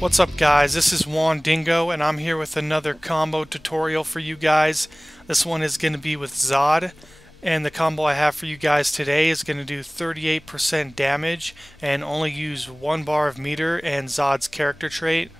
What's up guys, this is Juan Dingo and I'm here with another combo tutorial for you guys. This one is going to be with Zod and the combo I have for you guys today is going to do 38% damage and only use one bar of meter and Zod's character trait.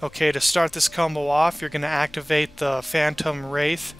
Okay, to start this combo off you're going to activate the Phantom Wraith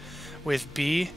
with B.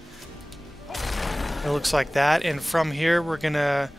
It looks like that and from here we're going to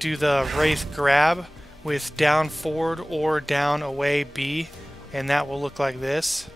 do the Wraith grab with down forward or down away B and that will look like this.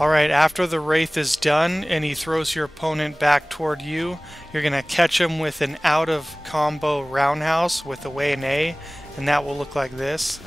Alright, after the Wraith is done and he throws your opponent back toward you, you're going to catch him with an out of combo roundhouse with away and A and that will look like this.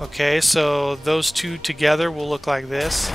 Okay, so those two together will look like this.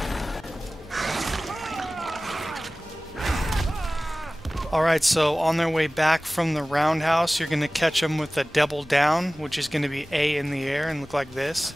Alright, so on their way back from the roundhouse, you're going to catch them with a double down, which is going to be A in the air and look like this.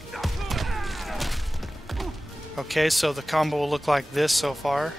Okay, so the combo will look like this so far.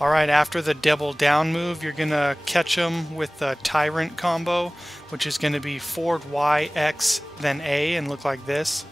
Alright, after the double down move, you're going to catch them with the Tyrant combo, which is going to be forward Y, X, then A, and look like this.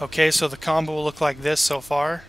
Okay, so the combo will look like this so far.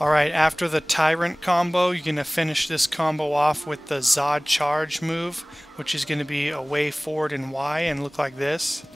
Alright, after the Tyrant combo, you're going to finish this combo off with the Zod Charge move, which is going to be a way forward, and Y, and look like this.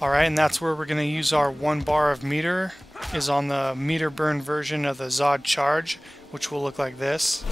Alright, and that's where we're going to use our one bar of meter, is on the meter burn version of the Zod Charge, which will look like this.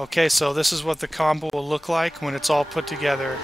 Okay, so this is what the combo will look like when it's all put together.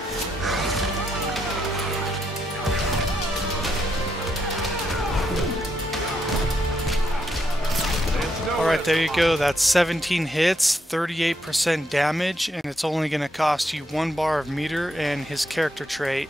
Alright, there you go. That's 17 hits, 38% damage, and it's only going to cost you one bar of meter and his character trait.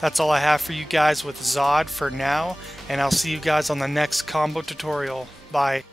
That's all I have for you guys with Zod for now, and I'll see you guys on the next combo tutorial. Bye.